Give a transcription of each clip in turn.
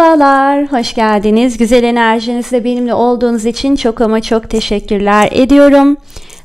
Merhabalar, hoş geldiniz. Güzel enerjinizle benimle olduğunuz için çok ama çok teşekkürler ediyorum.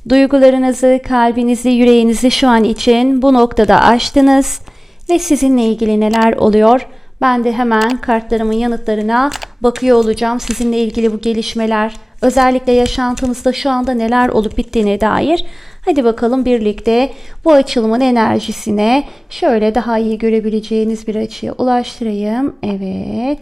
Duygularınızı, kalbinizi, yüreğinizi şu an için bu noktada açtınız ve sizinle ilgili neler oluyor? Ben de hemen kartlarımın yanıtlarına bakıyor olacağım. Sizinle ilgili bu gelişmeler, özellikle yaşantınızda şu anda neler olup bittiğine dair. Hadi bakalım birlikte bu açılımın enerjisine şöyle daha iyi görebileceğiniz bir açıya ulaştırayım. Evet.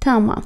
Tamam.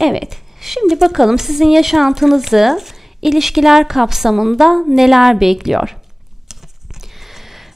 Evet. Şimdi bakalım sizin yaşantınızı ilişkiler kapsamında neler bekliyor?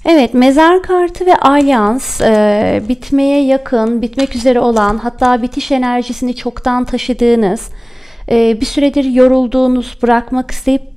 Evet, mezar kartı ve alyans e, bitmeye yakın, bitmek üzere olan, hatta bitiş enerjisini çoktan taşıdığınız, e, bir süredir yorulduğunuz, bırakmak isteyip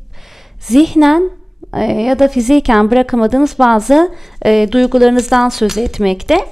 zihnen e, ya da fiziken bırakamadığınız bazı e, duygularınızdan söz etmekte.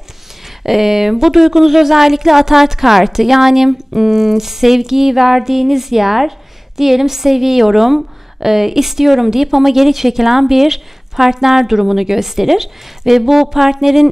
E, bu duygunuz özellikle atart kartı, yani m, sevgiyi verdiğiniz yer, diyelim seviyorum, e, istiyorum deyip ama geri çekilen bir partner durumunu gösterir. Ve bu partnerin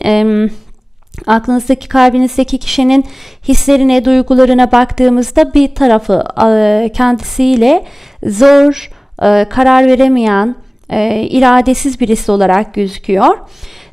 aklınızdaki kalbinizdeki kişinin hislerine, duygularına baktığımızda bir tarafı e, kendisiyle zor, e, karar veremeyen, e, iradesiz birisi olarak gözüküyor.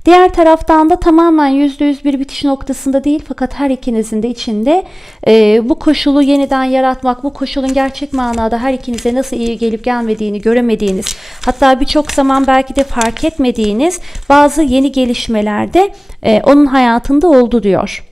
Diğer taraftan da tamamen %100 bir bitiş noktasında değil fakat her ikinizin de içinde e, bu koşulu yeniden yaratmak, bu koşulun gerçek manada her ikinize nasıl iyi gelip gelmediğini göremediğiniz, hatta birçok zaman belki de fark etmediğiniz bazı yeni gelişmelerde e, onun hayatında oldu diyor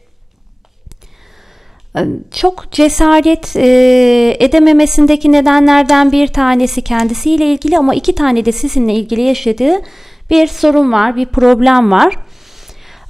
çok cesaret e, edememesindeki nedenlerden bir tanesi kendisiyle ilgili ama iki tane de sizinle ilgili yaşadığı bir sorun var, bir problem var.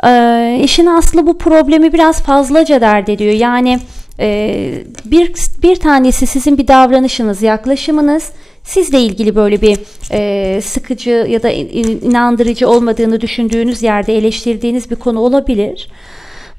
E, işin aslı bu problemi biraz fazlaca dert ediyor. Yani e, bir, bir tanesi sizin bir davranışınız, yaklaşımınız, sizle ilgili böyle bir e, sıkıcı ya da inandırıcı olmadığını düşündüğünüz yerde eleştirdiğiniz bir konu olabilir.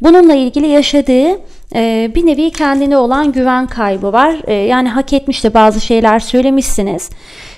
Bununla ilgili yaşadığı e, bir nevi kendine olan güven kaybı var. E, yani hak etmiş de bazı şeyler söylemişsiniz.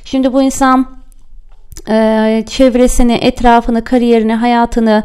Şimdi bu insan e, çevresini, etrafını, kariyerini, hayatını,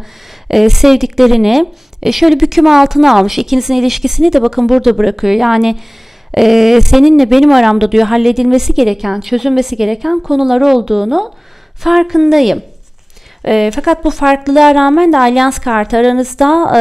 e, sevdiklerini e, şöyle bir küme altına almış. İkinizin ilişkisini de bakın burada bırakıyor. Yani seninle benim aramda diyor halledilmesi gereken, çözülmesi gereken konular olduğunu farkındayım. Fakat bu farklılığa rağmen de alyans kartı aranızda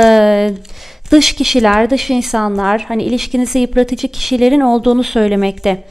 dış kişiler, dış insanlar, hani ilişkinizi yıpratıcı kişilerin olduğunu söylemekte.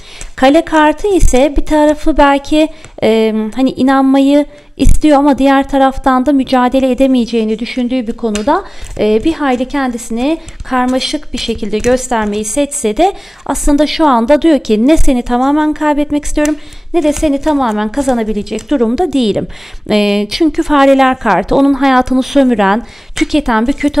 Kale kartı ise bir tarafı belki e, hani inanmayı istiyor ama diğer taraftan da mücadele edemeyeceğini düşündüğü bir konuda e, bir hayli kendisini karmaşık bir şekilde göstermeyi seçse de aslında şu anda diyor ki ne seni tamamen kaybetmek istiyorum ne de seni tamamen kazanabilecek durumda değilim. E, çünkü fareler kartı onun hayatını sömüren, tüketen bir kötü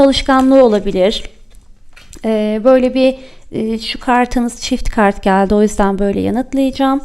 alışkanlığı olabilir. E, böyle bir e, şu kartınız çift kart geldi o yüzden böyle yanıtlayacağım.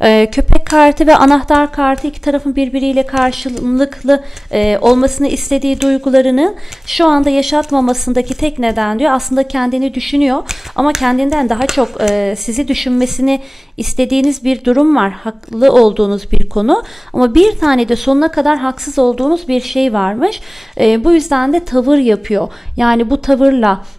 E, köpek kartı ve anahtar kartı iki tarafın birbiriyle karşılıklı e, olmasını istediği duygularını şu anda yaşatmamasındaki tek neden diyor aslında kendini düşünüyor ama kendinden daha çok sizi düşünmesini istediğiniz bir durum var. Haklı olduğunuz bir konu ama bir tane de sonuna kadar haksız olduğunuz bir şey varmış. bu yüzden de tavır yapıyor. Yani bu tavırla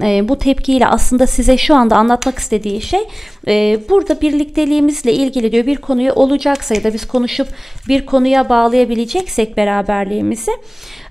bu tepkiyle aslında size şu anda anlatmak istediği şey e, burada birlikteliğimizle ilgili diyor bir konuyu olacaksa ya da biz konuşup bir konuya bağlayabileceksek beraberliğimizi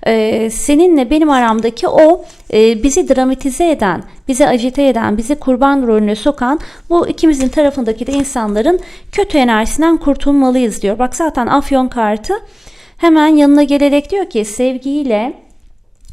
e, seninle benim aramdaki o e, bizi dramatize eden, bizi acite eden, bizi kurban rolüne sokan bu ikimizin tarafındaki de insanların kötü enerjisinden kurtulmalıyız diyor. Bak zaten afyon kartı hemen yanına gelerek diyor ki sevgiyle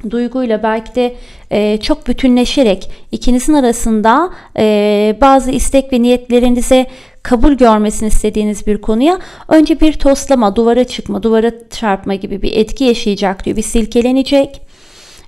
duyguyla belki de e, çok bütünleşerek ikinizin arasında e, bazı istek ve niyetlerinize kabul görmesini istediğiniz bir konuya önce bir toslama, duvara çıkma, duvara çarpma gibi bir etki yaşayacak diyor. Bir silkelenecek.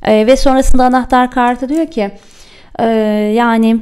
E, ve sonrasında anahtar kartı diyor ki e, yani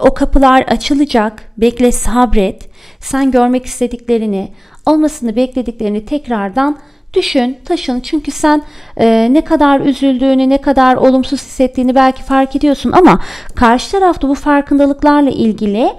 o kapılar açılacak, bekle sabret, sen görmek istediklerini, olmasını beklediklerini tekrardan Düşün, taşın çünkü sen e, ne kadar üzüldüğünü, ne kadar olumsuz hissettiğini belki fark ediyorsun ama karşı tarafta bu farkındalıklarla ilgili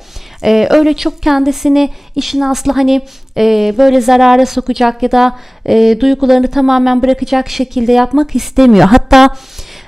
e, öyle çok kendisini işin aslı hani e, böyle zarara sokacak ya da e, duygularını tamamen bırakacak şekilde yapmak istemiyor. Hatta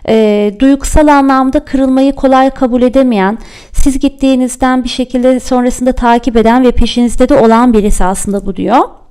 e, duygusal anlamda kırılmayı kolay kabul edemeyen, siz gittiğinizden bir şekilde sonrasında takip eden ve peşinizde de olan birisi aslında bu diyor.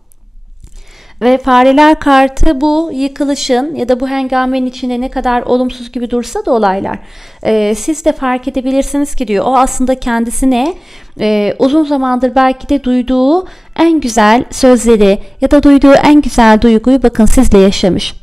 Ve fareler kartı bu yıkılışın ya da bu hengamenin içinde ne kadar olumsuz gibi dursa da olaylar e, siz de fark edebilirsiniz ki diyor o aslında kendisine e, uzun zamandır belki de duyduğu en güzel sözleri ya da duyduğu en güzel duyguyu bakın sizle yaşamış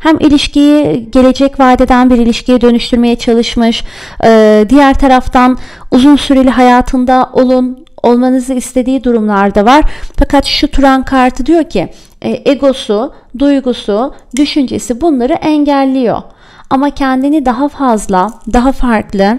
hem ilişkiyi gelecek vadeden bir ilişkiye dönüştürmeye çalışmış. Ee, diğer taraftan uzun süreli hayatında olun olmanızı istediği durumlarda var. Fakat şu Turan kartı diyor ki e, egosu, duygusu, düşüncesi bunları engelliyor. Ama kendini daha fazla, daha farklı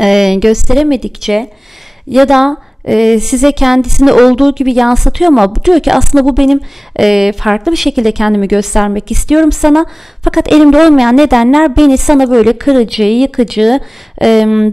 e, gösteremedikçe ya da e, size kendisini olduğu gibi yansıtıyor ama diyor ki aslında bu benim e, farklı bir şekilde kendimi göstermek istiyorum sana fakat elimde olmayan nedenler beni sana böyle kırıcı, yıkıcı,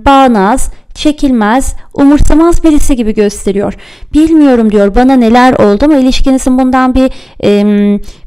bağnaz, çekilmez, umursamaz birisi gibi gösteriyor. Bilmiyorum diyor bana neler oldu ama ilişkinizin bundan bir e,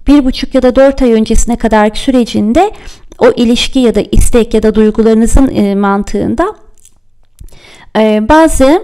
bir buçuk ya da dört ay öncesine kadarki sürecinde o ilişki ya da istek ya da duygularınızın e, mantığında e, bazı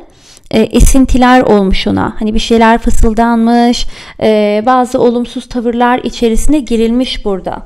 e, esintiler olmuş ona. Hani bir şeyler fısıldanmış, e, bazı olumsuz tavırlar içerisine girilmiş burada.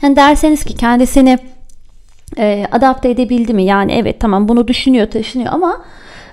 Hani derseniz ki kendisini e, adapte edebildi mi? Yani evet tamam bunu düşünüyor, taşınıyor ama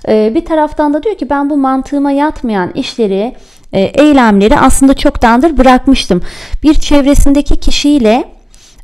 e, bir taraftan da diyor ki ben bu mantığıma yatmayan işleri, e, eylemleri aslında çoktandır bırakmıştım. Bir çevresindeki kişiyle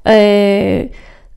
eee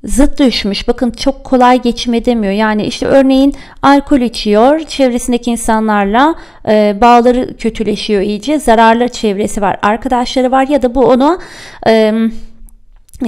zıt düşmüş. Bakın çok kolay geçim edemiyor. Yani işte örneğin alkol içiyor. Çevresindeki insanlarla e, bağları kötüleşiyor iyice. Zararlı çevresi var. Arkadaşları var ya da bu onu e,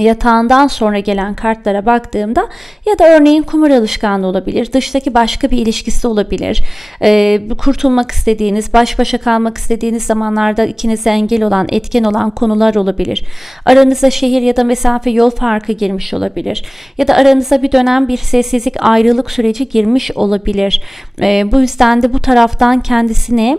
yatağından sonra gelen kartlara baktığımda ya da örneğin kumar alışkanlığı olabilir, dıştaki başka bir ilişkisi olabilir, ee, kurtulmak istediğiniz, baş başa kalmak istediğiniz zamanlarda ikinize engel olan, etken olan konular olabilir. Aranıza şehir ya da mesafe yol farkı girmiş olabilir. Ya da aranıza bir dönem bir sessizlik, ayrılık süreci girmiş olabilir. Ee, bu yüzden de bu taraftan kendisini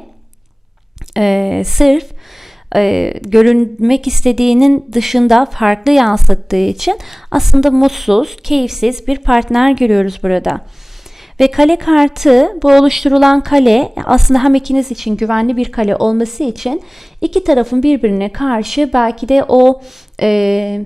e, sırf e, görünmek istediğinin dışında farklı yansıttığı için aslında mutsuz, keyifsiz bir partner görüyoruz burada. Ve kale kartı bu oluşturulan kale aslında hem ikiniz için güvenli bir kale olması için iki tarafın birbirine karşı belki de o e,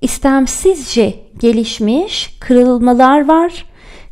istemsizce gelişmiş kırılmalar var.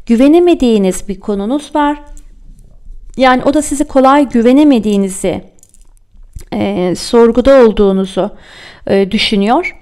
Güvenemediğiniz bir konunuz var. Yani o da sizi kolay güvenemediğinizi e, sorguda olduğunuzu e, düşünüyor.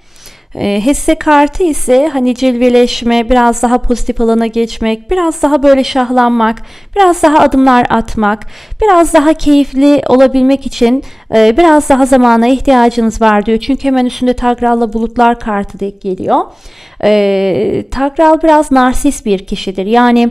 E, hisse kartı ise hani cilveleşme, biraz daha pozitif alana geçmek, biraz daha böyle şahlanmak, biraz daha adımlar atmak, biraz daha keyifli olabilmek için e, biraz daha zamana ihtiyacınız var diyor. Çünkü hemen üstünde Tagral'la bulutlar kartı denk geliyor. E, Tagral biraz narsist bir kişidir. Yani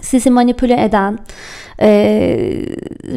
sizi manipüle eden, e,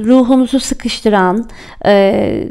ruhunuzu sıkıştıran, e,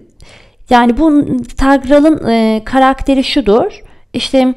yani bu Tagral'ın e, karakteri şudur. İşte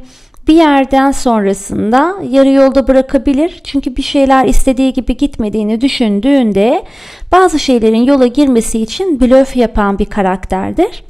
bir yerden sonrasında yarı yolda bırakabilir. Çünkü bir şeyler istediği gibi gitmediğini düşündüğünde bazı şeylerin yola girmesi için blöf yapan bir karakterdir.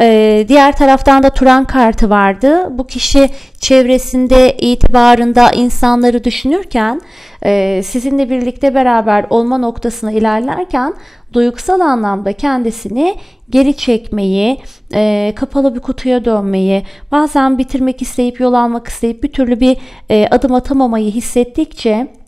Ee, diğer taraftan da Turan kartı vardı. Bu kişi çevresinde, itibarında insanları düşünürken e, sizinle birlikte beraber olma noktasına ilerlerken duygusal anlamda kendisini geri çekmeyi, e, kapalı bir kutuya dönmeyi, bazen bitirmek isteyip yol almak isteyip bir türlü bir e, adım atamamayı hissettikçe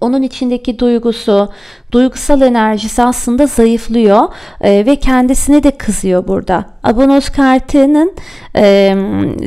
onun içindeki duygusu, duygusal enerjisi aslında zayıflıyor e, ve kendisine de kızıyor burada. Abonos kartının e,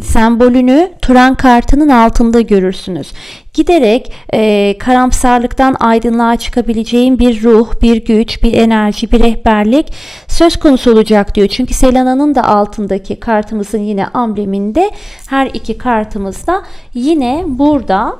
sembolünü Turan kartının altında görürsünüz. Giderek e, karamsarlıktan aydınlığa çıkabileceğin bir ruh, bir güç, bir enerji, bir rehberlik söz konusu olacak diyor. Çünkü Selena'nın da altındaki kartımızın yine ambleminde her iki kartımızda yine burada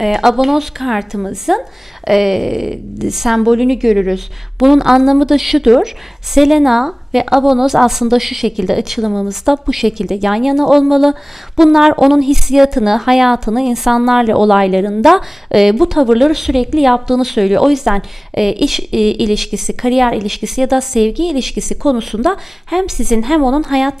e, abonos kartımızın e, sembolünü görürüz. Bunun anlamı da şudur. Selena ve abonoz aslında şu şekilde açılımımızda bu şekilde yan yana olmalı. Bunlar onun hissiyatını, hayatını, insanlarla olaylarında e, bu tavırları sürekli yaptığını söylüyor. O yüzden e, iş e, ilişkisi, kariyer ilişkisi ya da sevgi ilişkisi konusunda hem sizin hem onun hayat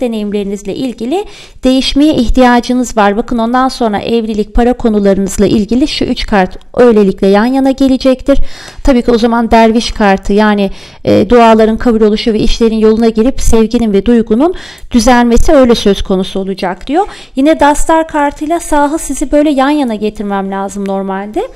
deneyimlerinizle ilgili değişmeye ihtiyacınız var. Bakın ondan sonra evlilik, para konularınızla ilgili şu üç kart öylelikle yan yana gelecektir. Tabii ki o zaman derviş kartı yani e, duaların kabul oluşu ve işlerin yoluna girip sevginin ve duygunun düzelmesi öyle söz konusu olacak diyor. Yine Dastar kartıyla sahı sizi böyle yan yana getirmem lazım normalde.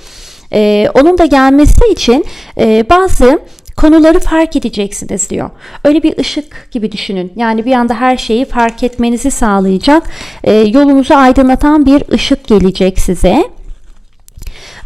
E, onun da gelmesi için e, bazı konuları fark edeceksiniz diyor. Öyle bir ışık gibi düşünün. Yani bir anda her şeyi fark etmenizi sağlayacak, e, yolunuzu aydınlatan bir ışık gelecek size.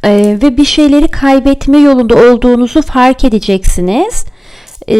Ee, ve bir şeyleri kaybetme yolunda olduğunuzu fark edeceksiniz. Ee,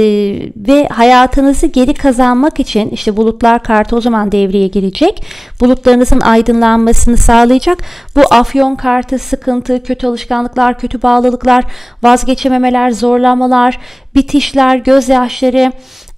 ve hayatınızı geri kazanmak için işte bulutlar kartı o zaman devreye girecek. Bulutlarınızın aydınlanmasını sağlayacak. Bu afyon kartı sıkıntı, kötü alışkanlıklar, kötü bağlılıklar, vazgeçememeler, zorlamalar, bitişler, gözyaşları,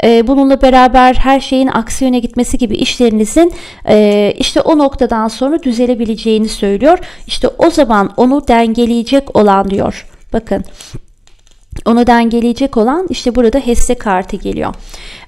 e, bununla beraber her şeyin aksi yöne gitmesi gibi işlerinizin e, işte o noktadan sonra düzelebileceğini söylüyor. İşte o zaman onu dengeleyecek olan diyor. Bakın onu dengeleyecek olan işte burada hisse kartı geliyor.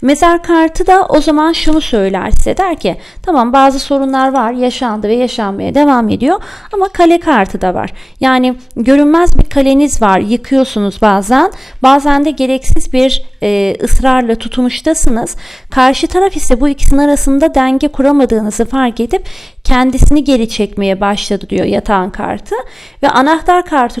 Mezar kartı da o zaman şunu söyler size der ki tamam bazı sorunlar var yaşandı ve yaşanmaya devam ediyor ama kale kartı da var. Yani görünmez bir kaleniz var yıkıyorsunuz bazen bazen de gereksiz bir e, ısrarla tutunuştasınız. Karşı taraf ise bu ikisinin arasında denge kuramadığınızı fark edip kendisini geri çekmeye başladı diyor yatağın kartı ve anahtar kartı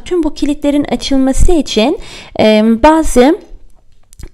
tüm bu kilitlerin açılması için e, bazı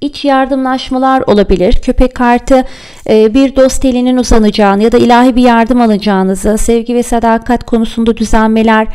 iç yardımlaşmalar olabilir. Köpek kartı e, bir dost elinin uzanacağını ya da ilahi bir yardım alacağınızı, sevgi ve sadakat konusunda düzenmeler,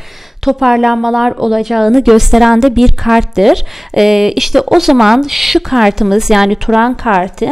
toparlanmalar olacağını gösteren de bir karttır. E, işte o zaman şu kartımız yani Turan kartı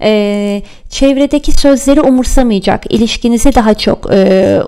e, çevredeki sözleri umursamayacak, ilişkinizi daha çok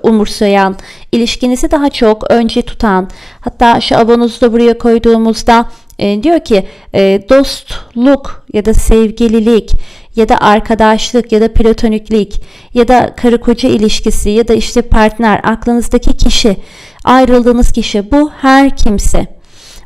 umursayan, ilişkinizi daha çok önce tutan, hatta şu abonuzu da buraya koyduğumuzda e, diyor ki e, dostluk ya da sevgililik ya da arkadaşlık ya da platoniklik ya da karı koca ilişkisi ya da işte partner aklınızdaki kişi ayrıldığınız kişi bu her kimse.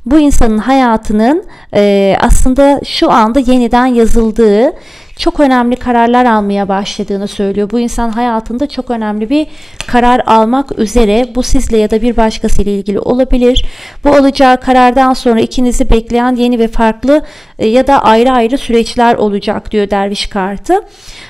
Bu insanın hayatının e, aslında şu anda yeniden yazıldığı çok önemli kararlar almaya başladığını söylüyor. Bu insan hayatında çok önemli bir karar almak üzere. Bu sizle ya da bir başkasıyla ilgili olabilir. Bu olacağı karardan sonra ikinizi bekleyen yeni ve farklı e, ya da ayrı ayrı süreçler olacak diyor derviş kartı.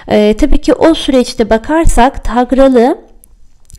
E, tabii ki o süreçte bakarsak tagralı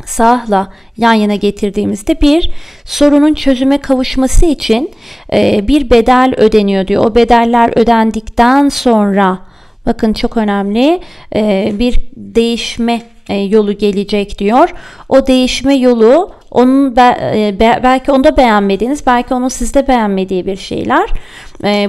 sahla yan yana getirdiğimizde bir sorunun çözüme kavuşması için e, bir bedel ödeniyor diyor. O bedeller ödendikten sonra Bakın çok önemli e, bir değişme e, yolu gelecek diyor. O değişme yolu onun e, belki onda beğenmediğiniz, belki onun sizde beğenmediği bir şeyler.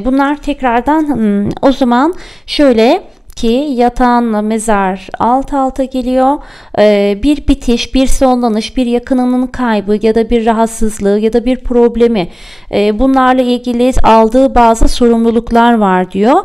Bunlar tekrardan hmm, o zaman şöyle ki yatağınla mezar alt alta geliyor. Ee, bir bitiş, bir sonlanış, bir yakınının kaybı ya da bir rahatsızlığı ya da bir problemi e, bunlarla ilgili aldığı bazı sorumluluklar var diyor.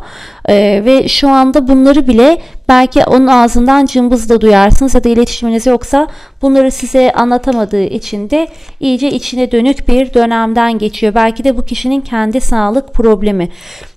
E, ve şu anda bunları bile belki onun ağzından cımbızla duyarsınız ya da iletişiminiz yoksa bunları size anlatamadığı için de iyice içine dönük bir dönemden geçiyor. Belki de bu kişinin kendi sağlık problemi.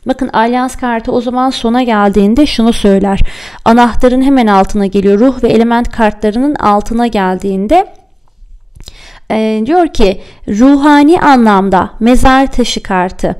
Bakın alyans kartı o zaman sona geldiğinde şunu söyler. Anahtarın hemen altına geliyor. Ruh ve element kartlarının altına geldiğinde e, diyor ki ruhani anlamda mezar taşı kartı.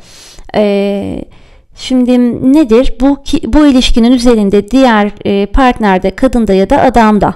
E, şimdi nedir? Bu bu ilişkinin üzerinde diğer e, partnerde, kadında ya da adamda,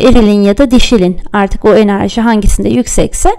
erilin ya da dişilin artık o enerji hangisinde yüksekse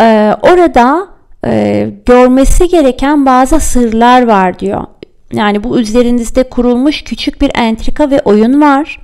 e, orada e, görmesi gereken bazı sırlar var diyor. Yani bu üzerinizde kurulmuş küçük bir entrika ve oyun var.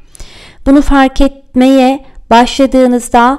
Bunu fark etmeye başladığınızda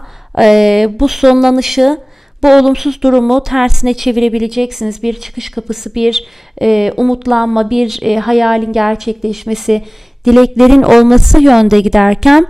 bu sonlanışı bu olumsuz durumu tersine çevirebileceksiniz. Bir çıkış kapısı, bir e, umutlanma, bir e, hayalin gerçekleşmesi, dileklerin olması yönde giderken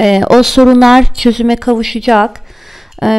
e, o sorunlar çözüme kavuşacak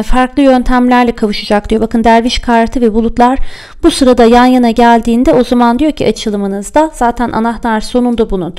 farklı yöntemlerle kavuşacak diyor. Bakın derviş kartı ve bulutlar bu sırada yan yana geldiğinde o zaman diyor ki açılımınızda zaten anahtar sonunda bunun.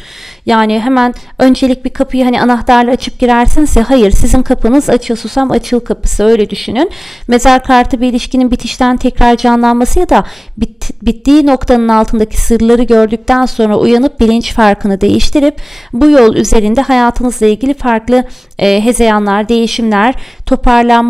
Yani hemen öncelik bir kapıyı hani anahtarla açıp girersiniz ya hayır sizin kapınız açıl susam açıl kapısı öyle düşünün. Mezar kartı bir ilişkinin bitişten tekrar canlanması ya da bit, bittiği noktanın altındaki sırları gördükten sonra uyanıp bilinç farkını değiştirip bu yol üzerinde hayatınızla ilgili farklı e, hezeyanlar, değişimler,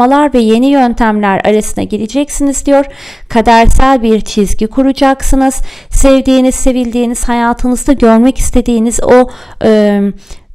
toparlanmalar ve yeni yöntemler arasına gireceksiniz diyor. Kadersel bir çizgi kuracaksınız. Sevdiğiniz, sevildiğiniz, hayatınızda görmek istediğiniz o e,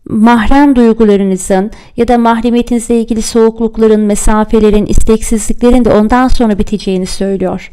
mahrem duygularınızın ya da mahremiyetinizle ilgili soğuklukların, mesafelerin, isteksizliklerin de ondan sonra biteceğini söylüyor.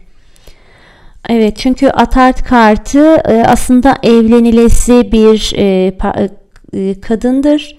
Evet çünkü Atart kartı aslında evlenilesi bir kadındır.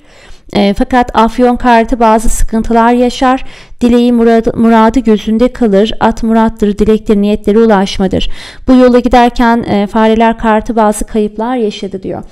E, fakat Afyon kartı bazı sıkıntılar yaşar. Dileği muradı, muradı gözünde kalır. At murattır, dilektir, niyetleri ulaşmadır. Bu yola giderken e, fareler kartı bazı kayıplar yaşadı diyor.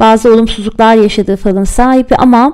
Bazı olumsuzluklar yaşadığı falın sahibi ama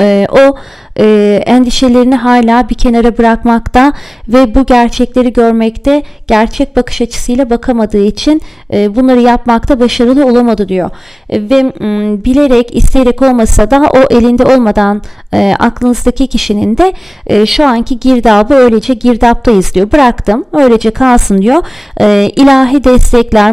e, o e, endişelerini hala bir kenara bırakmakta ve bu gerçekleri görmekte gerçek bakış açısıyla bakamadığı için e, bunları yapmakta başarılı olamadı diyor. E, ve m, bilerek isteyerek olmasa da o elinde olmadan e, aklınızdaki kişinin de e, şu anki girdabı öylece girdaptayız diyor. Bıraktım öylece kalsın diyor. E, ilahi destekler,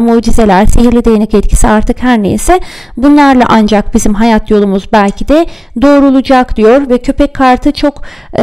mucizeler, sihirli değnek etkisi artık her neyse bunlarla ancak bizim hayat yolumuz belki de doğrulacak diyor ve köpek kartı çok e,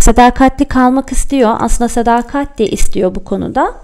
sadakatli kalmak istiyor. Aslında sadakat de istiyor bu konuda.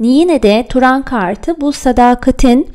Yine de Turan kartı bu sadakatin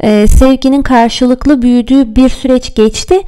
e, sevginin karşılıklı büyüdüğü bir süreç geçti.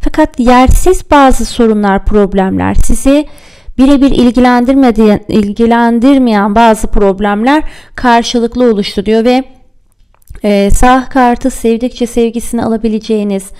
Fakat yersiz bazı sorunlar, problemler sizi birebir ilgilendirmediğin, ilgilendirmeyen bazı problemler karşılıklı oluştu diyor ve e, sağ kartı sevdikçe sevgisini alabileceğiniz,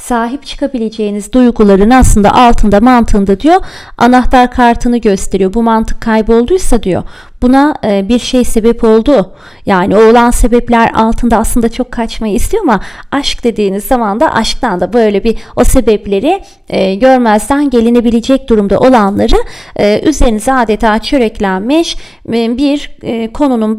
sahip çıkabileceğiniz duyguların aslında altında mantığında diyor anahtar kartını gösteriyor. Bu mantık kaybolduysa diyor buna e, bir şey sebep oldu. Yani o olan sebepler altında aslında çok kaçmayı istiyor ama aşk dediğiniz zaman da aşktan da böyle bir o sebepleri e, görmezden gelinebilecek durumda olanları e, üzerinize adeta çöreklenmiş e, bir e, konunun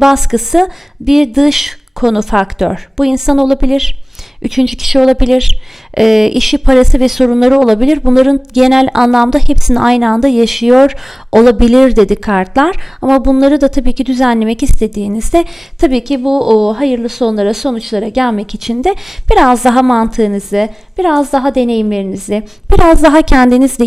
baskısı bir dış konu faktör. Bu insan olabilir üçüncü kişi olabilir, e, işi, parası ve sorunları olabilir. Bunların genel anlamda hepsini aynı anda yaşıyor olabilir dedi kartlar. Ama bunları da tabii ki düzenlemek istediğinizde tabii ki bu o, hayırlı sonlara, sonuçlara gelmek için de biraz daha mantığınızı, biraz daha deneyimlerinizi, biraz daha kendinizle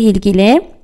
ilgili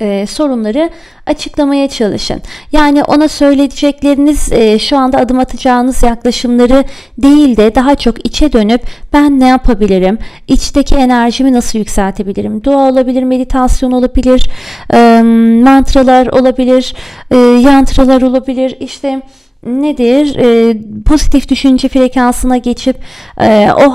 e, sorunları açıklamaya çalışın. Yani ona söyleyecekleriniz e, şu anda adım atacağınız yaklaşımları değil de daha çok içe dönüp ben ne yapabilirim? İçteki enerjimi nasıl yükseltebilirim? Dua olabilir, meditasyon olabilir, e, mantralar olabilir, e, yantralar olabilir. İşte nedir? E, pozitif düşünce frekansına geçip e, o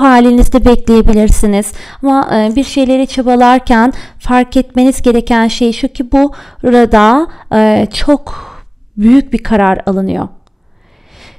halinizde bekleyebilirsiniz. Ama e, bir şeyleri çabalarken fark etmeniz gereken şey şu ki burada e, çok büyük bir karar alınıyor.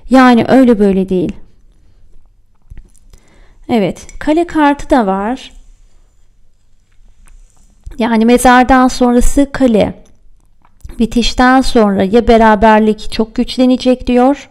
Yani öyle böyle değil. Evet, kale kartı da var. Yani mezardan sonrası kale bitişten sonra ya beraberlik çok güçlenecek diyor.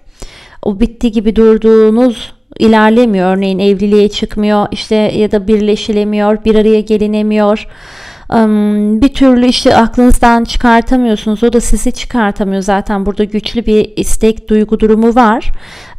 O bitti gibi durduğunuz ilerlemiyor. Örneğin evliliğe çıkmıyor işte ya da birleşilemiyor, bir araya gelinemiyor. Bir türlü işte aklınızdan çıkartamıyorsunuz. O da sizi çıkartamıyor. Zaten burada güçlü bir istek, duygu durumu var.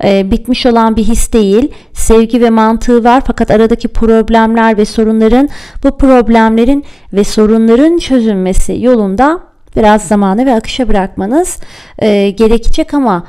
Bitmiş olan bir his değil. Sevgi ve mantığı var. Fakat aradaki problemler ve sorunların bu problemlerin ve sorunların çözülmesi yolunda biraz zamanı ve akışa bırakmanız e, gerekecek ama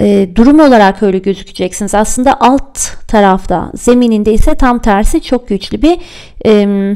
e, durum olarak öyle gözükeceksiniz. Aslında alt tarafta zemininde ise tam tersi çok güçlü bir e,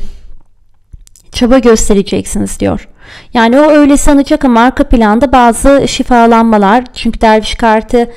çaba göstereceksiniz diyor. Yani o öyle sanacak ama arka planda bazı şifalanmalar çünkü derviş kartı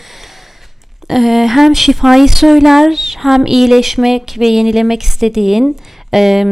e, hem şifayı söyler hem iyileşmek ve yenilemek istediğin e,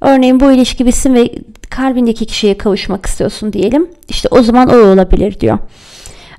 örneğin bu ilişki bitsin ve kalbindeki kişiye kavuşmak istiyorsun diyelim. İşte o zaman o olabilir diyor.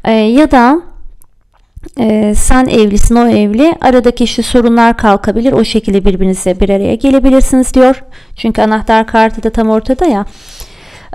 E, ya da Ee, sen evlisin o evli aradaki işte sorunlar kalkabilir o şekilde birbirinize bir araya gelebilirsiniz diyor çünkü anahtar kartı da tam ortada ya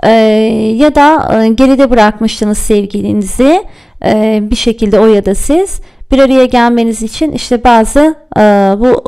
Ee, ya da e, geride bırakmıştınız sevgilinizi e, bir şekilde o ya da siz bir araya gelmeniz için işte bazı e, bu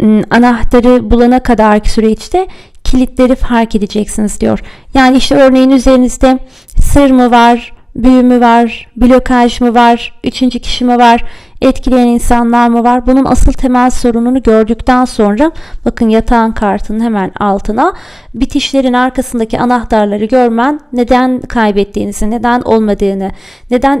e, anahtarı bulana kadarki süreçte kilitleri fark edeceksiniz diyor. Yani işte örneğin üzerinizde sır mı var, büyü mü var, blokaj mı var, üçüncü kişi mi var, etkileyen insanlar mı var? Bunun asıl temel sorununu gördükten sonra bakın yatağın kartının hemen altına bitişlerin arkasındaki anahtarları görmen neden kaybettiğinizi, neden olmadığını, neden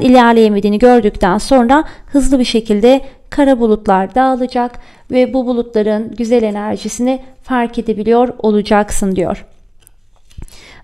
ilerleyemediğini gördükten sonra hızlı bir şekilde kara bulutlar dağılacak ve bu bulutların güzel enerjisini fark edebiliyor olacaksın diyor.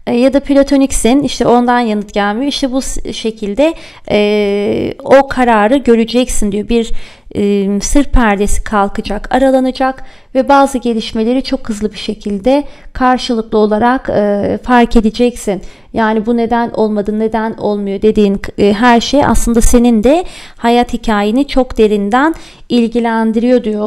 E, ya da platoniksin işte ondan yanıt gelmiyor. İşte bu şekilde e, o kararı göreceksin diyor. Bir e, sır perdesi kalkacak aralanacak ve bazı gelişmeleri çok hızlı bir şekilde karşılıklı olarak e, fark edeceksin. Yani bu neden olmadı neden olmuyor dediğin e, her şey aslında senin de hayat hikayeni çok derinden ilgilendiriyor diyor.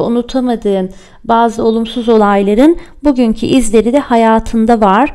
Unutamadığın bazı olumsuz olayların bugünkü izleri de hayatında var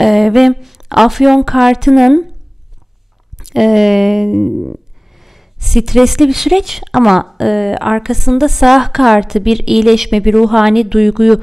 e, ve Afyon kartının e, stresli bir süreç ama e, arkasında sağ kartı bir iyileşme, bir ruhani duyguyu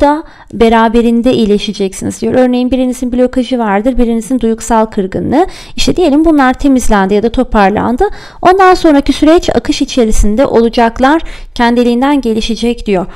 da beraberinde iyileşeceksiniz diyor. Örneğin birinizin blokajı vardır, birinizin duygusal kırgınlığı. İşte diyelim bunlar temizlendi ya da toparlandı. Ondan sonraki süreç akış içerisinde olacaklar, kendiliğinden gelişecek diyor.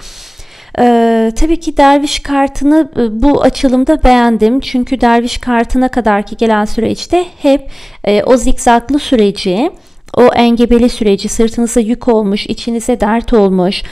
Ee, tabii ki derviş kartını e, bu açılımda beğendim. Çünkü derviş kartına kadarki gelen süreçte hep e, o zikzaklı süreci o engebeli süreci sırtınıza yük olmuş, içinize dert olmuş,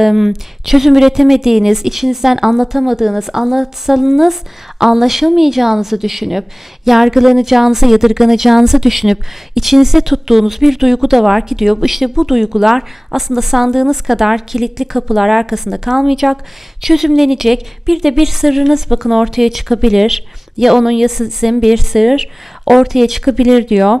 çözüm üretemediğiniz, içinizden anlatamadığınız, anlatsanız anlaşılmayacağınızı düşünüp, yargılanacağınızı, yadırganacağınızı düşünüp, içinize tuttuğunuz bir duygu da var ki diyor, işte bu duygular aslında sandığınız kadar kilitli kapılar arkasında kalmayacak, çözümlenecek. Bir de bir sırrınız bakın ortaya çıkabilir. Ya onun ya sizin bir sır ortaya çıkabilir diyor.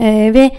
E, ve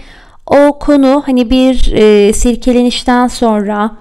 o konu hani bir e, silkelenişten sonra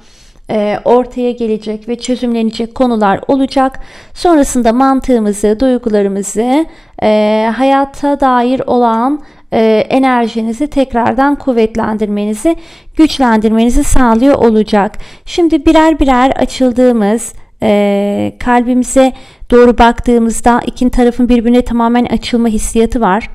e, ortaya gelecek ve çözümlenecek konular olacak. Sonrasında mantığımızı, duygularımızı, e, hayata dair olan e, enerjinizi tekrardan kuvvetlendirmenizi, güçlendirmenizi sağlıyor olacak. Şimdi birer birer açıldığımız e, kalbimize doğru baktığımızda iki tarafın birbirine tamamen açılma hissiyatı var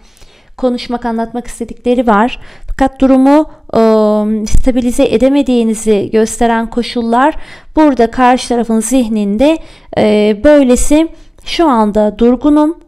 konuşmak, anlatmak istedikleri var. Fakat durumu e, stabilize edemediğinizi gösteren koşullar burada karşı tarafın zihninde e, böylesi şu anda durgunum,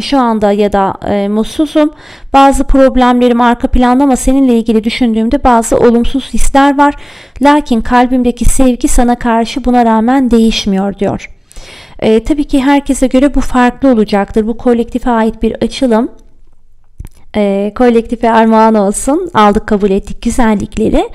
şu anda ya da e, mutsuzum. Bazı problemlerim arka planda ama seninle ilgili düşündüğümde bazı olumsuz hisler var. Lakin kalbimdeki sevgi sana karşı buna rağmen değişmiyor diyor. E, tabii ki herkese göre bu farklı olacaktır. Bu kolektife ait bir açılım e, kolektife armağan olsun. Aldık kabul ettik güzellikleri.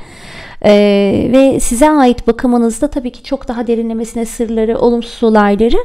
Ee, ve size ait bakımınızda tabii ki çok daha derinlemesine sırları, olumsuz olayları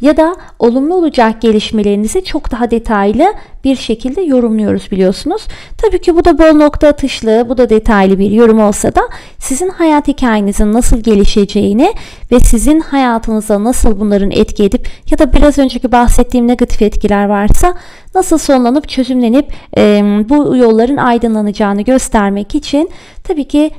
ya da olumlu olacak gelişmelerinizi çok daha detaylı bir şekilde yorumluyoruz biliyorsunuz. Tabii ki bu da bol nokta atışlı, bu da detaylı bir yorum olsa da sizin hayat hikayenizin nasıl gelişeceğini ve sizin hayatınıza nasıl bunların etki edip ya da biraz önceki bahsettiğim negatif etkiler varsa nasıl sonlanıp çözümlenip e, bu yolların aydınlanacağını göstermek için tabii ki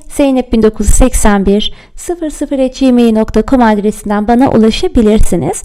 Zeynep 1981 00gmail.com adresinden bana ulaşabilirsiniz.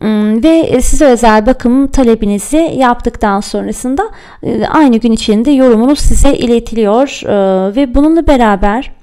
Hmm, ve size özel bakım talebinizi yaptıktan sonrasında e, aynı gün içinde yorumunuz size iletiliyor e, ve bununla beraber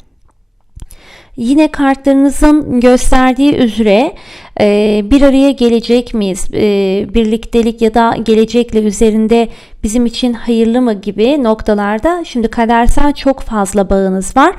Yine kartlarınızın gösterdiği üzere e, bir araya gelecek miyiz? birliktelik ya da gelecekle üzerinde bizim için hayırlı mı gibi noktalarda şimdi kadersel çok fazla bağınız var.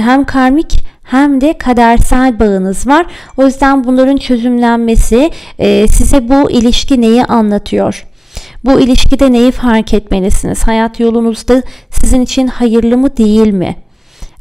hem karmik hem de kadersel bağınız var. O yüzden bunların çözümlenmesi e, size bu ilişki neyi anlatıyor? Bu ilişkide neyi fark etmelisiniz? Hayat yolunuzda sizin için hayırlı mı değil mi?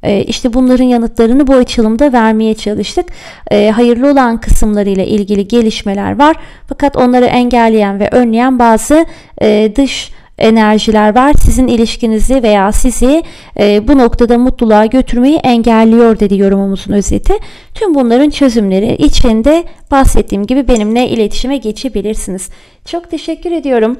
E, işte bunların yanıtlarını bu açılımda vermeye çalıştık. E, hayırlı olan kısımlarıyla ilgili gelişmeler var. Fakat onları engelleyen ve önleyen bazı e, dış enerjiler var. Sizin ilişkinizi veya sizi e, bu noktada mutluluğa götürmeyi engelliyor dedi yorumumuzun özeti. Tüm bunların çözümleri içinde bahsettiğim gibi benimle iletişime geçebilirsiniz. Çok teşekkür ediyorum.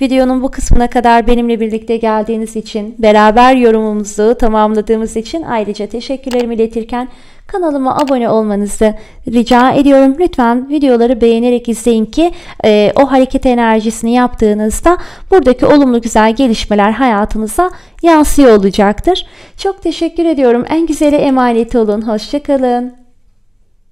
Videonun bu kısmına kadar benimle birlikte geldiğiniz için, beraber yorumumuzu tamamladığımız için ayrıca teşekkürlerimi iletirken kanalıma abone olmanızı rica ediyorum. Lütfen videoları beğenerek izleyin ki e, o hareket enerjisini yaptığınızda buradaki olumlu güzel gelişmeler hayatınıza yansıyor olacaktır. Çok teşekkür ediyorum. En güzeli emanet olun. Hoşçakalın.